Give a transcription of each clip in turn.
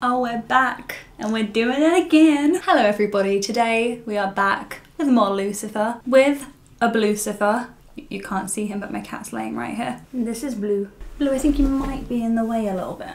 Oh, we're back and we're doing it again. Hello, everybody. Today we are back with more Lucifer with a Blucifer. You can't see him, but my cat's laying right here. This is Blue. Blue, I think you might be in the way a little bit.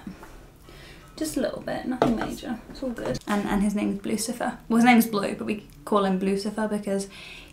Just a little bit, nothing major. It's all good. And and his name's Blucifer. Well, his name's Blue, but we call him Blucifer because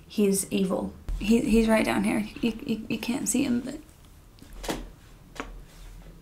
he's evil. He, he's right down here. You, you, you can't see him, but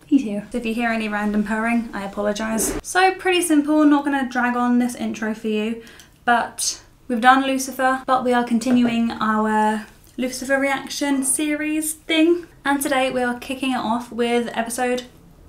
he's here. So if you hear any random purring, I apologise. So pretty simple, not gonna drag on this intro for you, but we've done Lucifer, but we are continuing our Lucifer reaction series thing. And today we are kicking it off with episode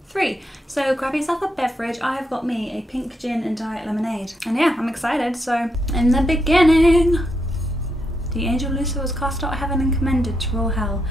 three. So grab yourself a beverage. I have got me a pink gin and diet lemonade. And yeah, I'm excited. So in the beginning, the angel Lucifer was cast out of heaven and commended to rule hell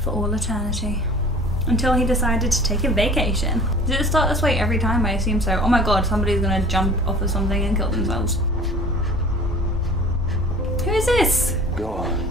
for all eternity until he decided to take a vacation. Did it start this way every time? I assume so. Oh my god, somebody's gonna jump off of something and kill themselves. Who is this? Go on.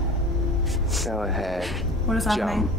Go ahead. What is happening?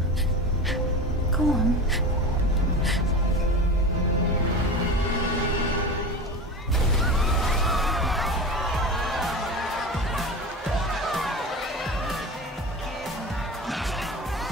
Go on.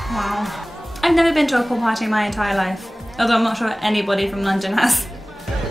Wow. I've never been to a pool party in my entire life. Although I'm not sure anybody from London has.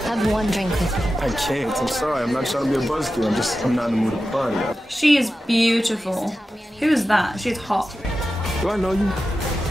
Have one drink with me. I can't. I'm sorry. I'm not trying to be a buzzkill. I'm just, I'm not in the mood to party. She is beautiful. Who is that? She's hot. Do I know you?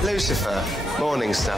Lucifer, Morningstar.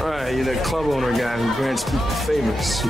All right, you're that club owner guy who grants people favors.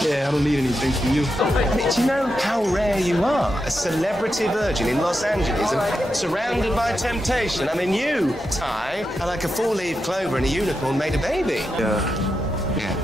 Yeah, I don't need anything from you. Do you know how rare you are? A celebrity virgin in Los Angeles and surrounded by temptation. I mean, you, Ty, are like a four-leaf clover and a unicorn made a baby. Yeah, Yeah.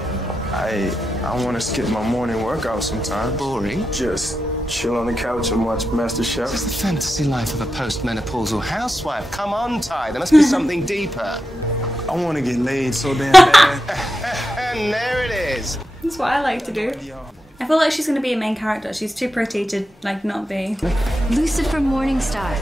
I, I want to skip my morning workout sometime. Boring. Just chill on the couch and watch Master Chef. It's the fantasy life of a postmenopausal housewife. Come on, Ty. There must be something deeper. I want to get laid so damn bad. And there it is. That's what I like to do. I feel like she's gonna be a main character. She's too pretty to like not be. Lucifer Morningstar.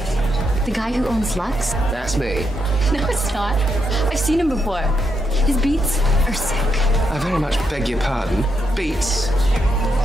The guy who owns Lux? That's me. No, it's not. I've seen him before. His beats are sick. I very much beg your pardon. Beats.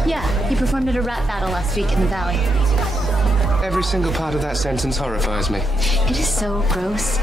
Yeah, he performed at a rap battle last week in the Valley. Every single part of that sentence horrifies me. It is so gross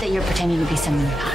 that you're pretending to be someone you're not.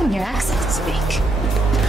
And your accent's big.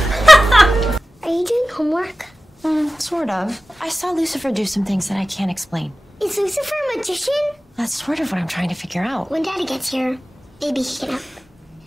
Are you doing homework? Mm, sort of. I saw Lucifer do some things that I can't explain. Is Lucifer a magician? That's sort of what I'm trying to figure out. When Daddy gets here, maybe he can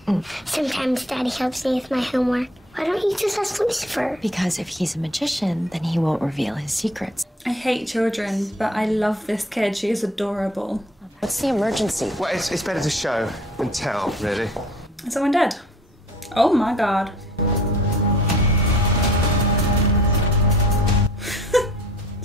help. Sometimes Daddy helps me with my homework. Why don't you just ask Lucifer? Because if he's a magician, then he won't reveal his secrets. I hate children, but I love this kid. She is adorable. What's the emergency? Well, it's, it's better to show than tell, really. Is someone dead? Oh my god.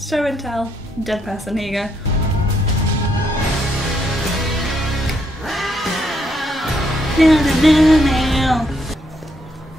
Show and tell. Dead person, here you go.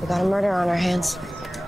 We got a murder on our hands.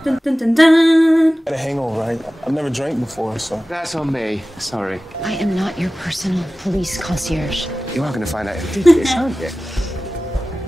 Dun, dun, dun, dun. I had a hangover, right? I've never drank before, so. That's on me. Sorry. I am not your personal police concierge. You are going to find out who did this, aren't you?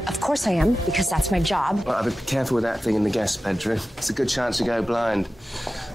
Of course I am, because that's my job. Well, I'd be careful with that thing in the guest bedroom. It's a good chance to go blind.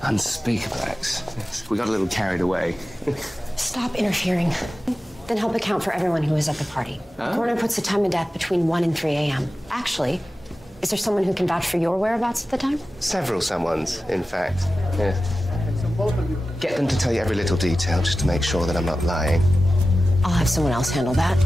Unspeakable acts. Yes. We got a little carried away. Stop interfering. Then help account for everyone who was at the party. The coroner puts the time of death between 1 and 3 a.m. Actually, is there someone who can vouch for your whereabouts at the time? Several someones, in fact. Yeah. Get them to tell you every little detail just to make sure that I'm not lying. I'll have someone else handle that.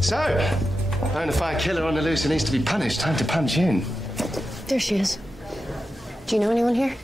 So, bona fide killer on the loose who needs to be punished. Time to punch in. There she is. Do you know anyone here?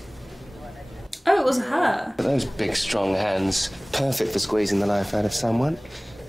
Oh, it was her. Those big, strong hands, perfect for squeezing the life out of someone.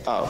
Oh,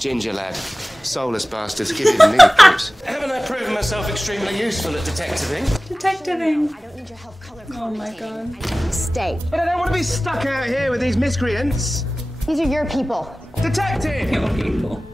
ginger lad, soulless bastards, give me the niggles. Haven't I proven myself extremely useful at detectiving? Detectiving. I don't need your help color Oh my god. Stay. But I don't want to be stuck out here with these miscreants. These are your people. Detective! Your people.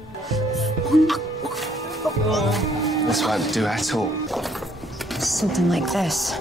This won't do at all. Something like this.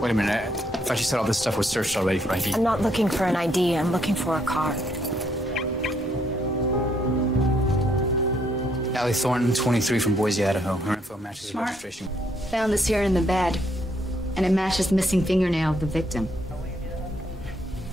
Wait a minute. I thought you said all this stuff was searched already for ID. I'm not looking for an ID, I'm looking for a car. Allie Thornton, 23 from Boise, Idaho. Her info matches Smart. your registration. Found this here in the bed. and it matches the missing fingernail of the victim.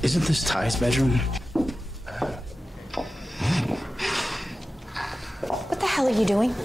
Isn't this Ty's bedroom? What the hell are you doing?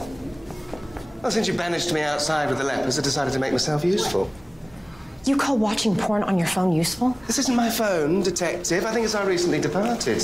Well, since you banished me outside with the lepers, I decided to make myself useful. You call watching porn on your phone useful? This isn't my phone, detective. I think it's our recently departed.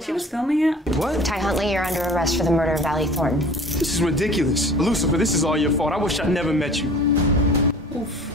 She was filming it. What? Ty Huntley, you're under arrest for the murder of Valley Thornton. This is ridiculous. Lucifer, this is all your fault. I wish I'd never met you. Oof.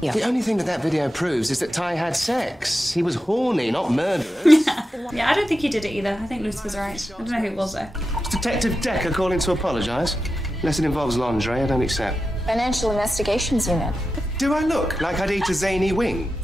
Yeah. The only thing that that video proves is that Ty had sex. He was horny, not murderous. Yeah, I don't think he did it either. I think Lucifer's right. I don't know who it was though. Detective Decker calling to apologise. Unless it involves lingerie, I don't accept. Financial Investigations Unit. Do I look like I'd eat a zany wing?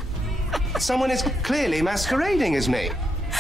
Someone is clearly masquerading as me.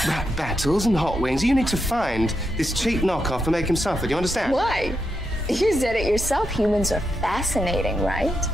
Rat battles and hot wings. You need to find this cheap knockoff and make him suffer. Do you understand? Why? You said it yourself. Humans are fascinating, right?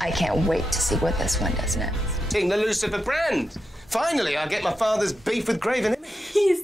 I can't wait to see what this one does next. Ting the Lucifer brand. Finally, I'll get my father's beef with graven. He's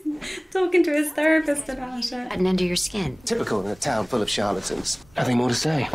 talking to his therapist about it. Gotten under your skin. Typical in a town full of charlatans. Nothing more to say.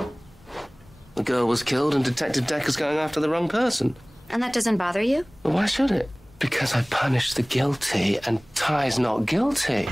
The girl was killed and Detective Decker's going after the wrong person. And that doesn't bother you? Well, why should it? Because I punish the guilty and Ty's not guilty.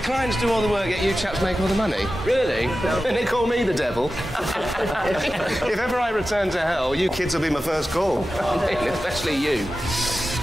Your clients do all the work, yet you chaps make all the money. Really? And they call me the devil. if ever I return to hell, you kids will be my first call. Especially you.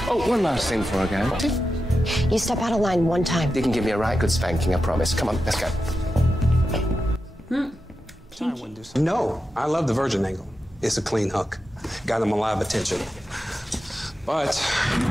Oh, one last thing before I go. You step out of line one time. You can give me a right good spanking, I promise. Come on, let's go. Hmm. No, I love the virgin angle. It's a clean hook. Got him a lot of attention. But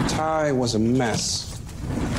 Ty was a mess.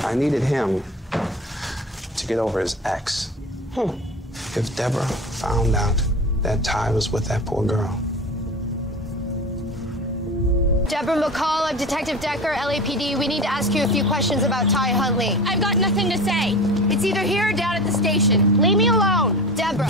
I needed him to get over his ex. Hmm. If Deborah found out that Ty was with that poor girl, Deborah McCall of Detective Decker, LAPD. We need to ask you a few questions about Ty Huntley. I've got nothing to say. It's either here or down at the station. Leave me alone. Deborah.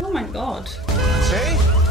Oh my god. See?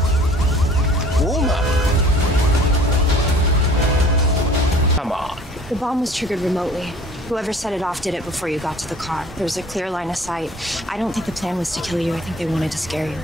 The bomb was triggered remotely. Whoever set it off did it before you got to the car. There was a clear line of sight. I don't think the plan was to kill you. I think they wanted to scare you.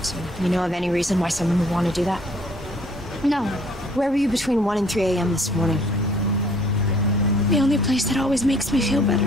So, you know of any reason why someone would want to do that? No. Where were you between 1 and 3 a.m. this morning? The only place that always makes me feel better.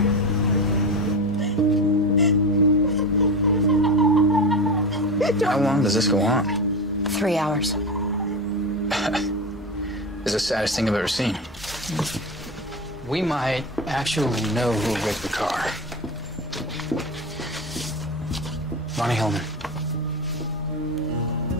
How long does this go on? Three hours. It's the saddest thing I've ever seen. We might actually know who rigged the car. Ronnie Hillman.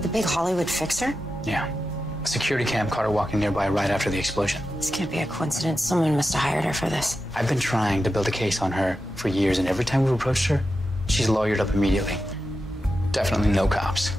The big Hollywood fixer? Yeah. A security cam caught her walking nearby right after the explosion. This can't be a coincidence. Someone must have hired her for this. I've been trying to build a case on her for years, and every time we've approached her, she's lawyered up immediately. Definitely no cops.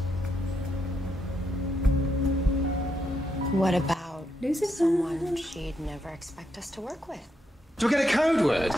What about Lucifer. someone she'd never expect us to work with? Do we get a code word?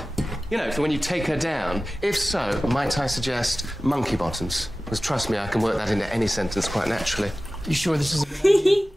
You know, for when you take her down. If so, might I suggest monkey bottoms? Because trust me, I can work that into any sentence quite naturally. You sure this is?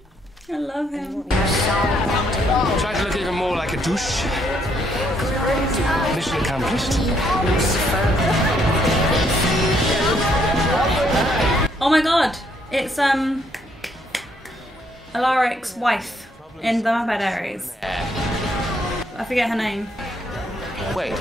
I love him. Try to look even more like a douche. Mission accomplished. Oh my god. It's um Alaric's wife in the Vampire Diaries. I forget her name. Wait,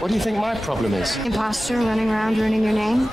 what do you think my problem is? Imposter running around ruining your name.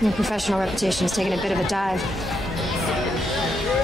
Your professional reputation has taken a bit of a dive.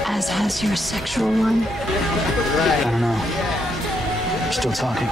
As has your sexual one. I don't know. We're still talking.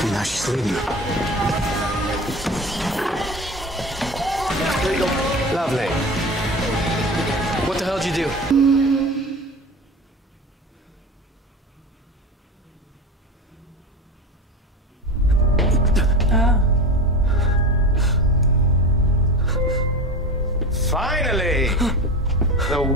And now she's leaving. Lovely. What the hell did you do? Finally!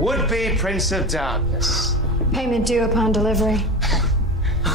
Would-be Prince of Darkness. Payment due upon delivery.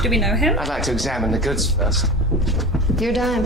Do we know him? I'd like to examine the goods first. Your dime.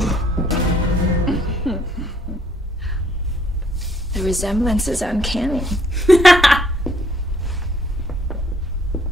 the resemblance is uncanny.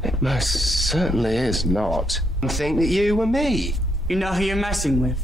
It most certainly is not. And think that you were me. You know who you're messing with?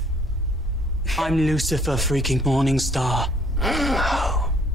I'm Lucifer freaking Morningstar.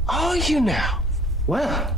Oh, are you now? Well,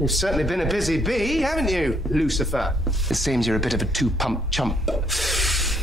you've certainly been a busy bee, haven't you, Lucifer? It seems you're a bit of a two-pump chump.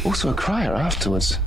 Also a crier afterwards.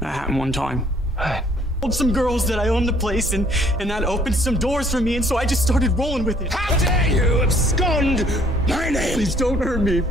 That happened one time. Right. Told some girls that I owned the place, and, and that opened some doors for me, and so I just started rolling with it. How dare you abscond my name? Please don't hurt me.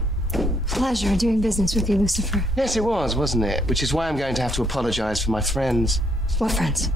Pleasure doing business with you, Lucifer. Yes, it was, wasn't it? Which is why I'm going to have to apologize for my friends. What friends?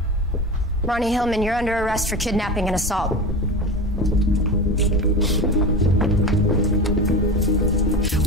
Ronnie Hillman, you're under arrest for kidnapping and assault.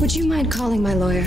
Would you mind calling my lawyer?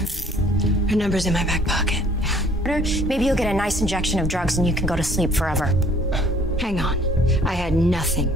Her number's in my back pocket. Maybe you'll get a nice injection of drugs and you can go to sleep forever. Hang on. I had nothing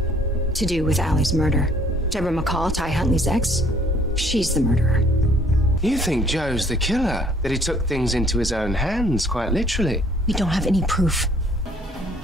to do with Allie's murder. Deborah McCall, Ty Huntley's ex, she's the murderer. You think Joe's the killer? That he took things into his own hands, quite literally? We don't have any proof.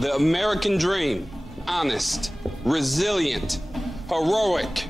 The American dream honest, resilient, heroic.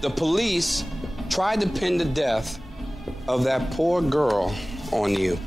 The police tried to pin the death of that poor girl on you.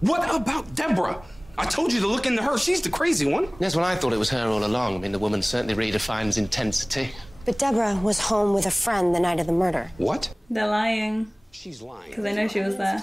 What about Deborah? I told you to look into her. She's the crazy one. Yes, well, I thought it was her all along. I mean, the woman certainly redefines intensity. But Deborah was home with a friend the night of the murder. What? They're lying. She's lying. Because I know she was there.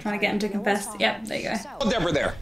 Trying to get him to confess. Yep, there you go. Oh, Deborah there.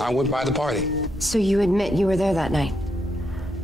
I went by the party. So you admit you were there that night?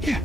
Yeah.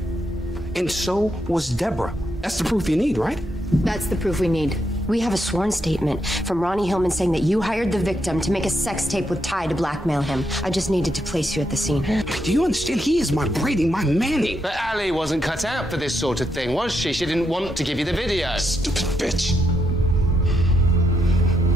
And so was Deborah. That's the proof you need, right? That's the proof we need. We have a sworn statement from Ronnie Hillman saying that you hired the victim to make a sex tape with Ty to blackmail him. I just needed to place you at the scene. Do you understand? He is my Brady, my Manny. But Ali wasn't cut out for this sort of thing, was she? She didn't want to give you the video. Stupid bitch.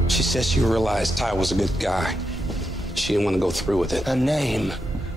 She said she realized Ty was a good guy. She didn't want to go through with it. Her name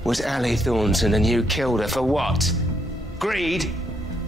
was Ali Thornton, and you killed her for what? Greed?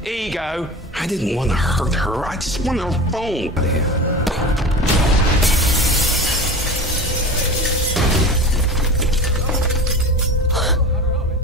Ego? I didn't want to hurt her. I just wanted her phone.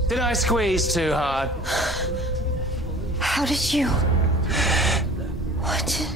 Did I squeeze too hard? How did you? What?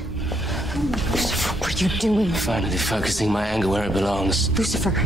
Lucifer, what are you doing? Finally focusing my anger where it belongs. Lucifer.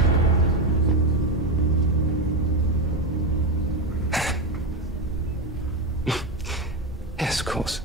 Yes, of course.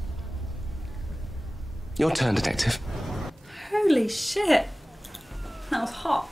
Your turn, detective. Holy shit. That was hot.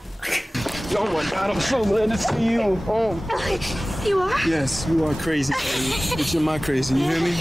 Oh my god, I'm so glad to see you. Oh. You are? Yes, you are crazy, baby. but you're my crazy, you hear me?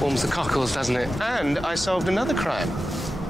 Warms the cockles, doesn't it? And I solved another crime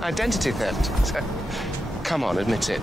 identity theft. So, come on, admit it.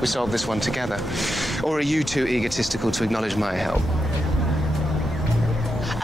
We solved this one together. Or are you too egotistical to acknowledge my help?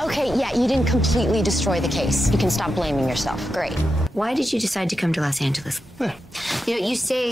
Okay, yeah, you didn't completely destroy the case. You can stop blaming yourself. Great. Why did you decide to come to Los Angeles? You know, you say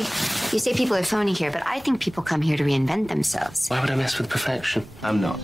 you say people are phony here, but I think people come here to reinvent themselves. Why would I mess with perfection? I'm not.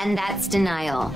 And that's denial.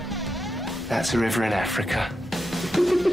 That's a river in Africa.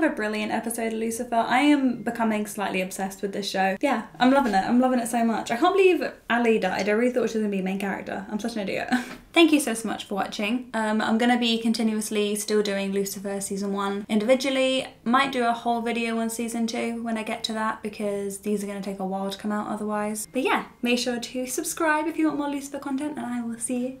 Another brilliant episode of Lucifer. I am becoming slightly obsessed with this show. Yeah, I'm loving it. I'm loving it so much. I can't believe Ali died. I really thought she was to be a main character. I'm such an idiot. Thank you so, so much for watching. Um, I'm going to be continuously still doing Lucifer season 1 individually. Might do a whole video on season 2 when I get to that because these are going to take a while to come out otherwise. But yeah, make sure to subscribe if you want more Lucifer content and I will see you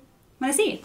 when I see you.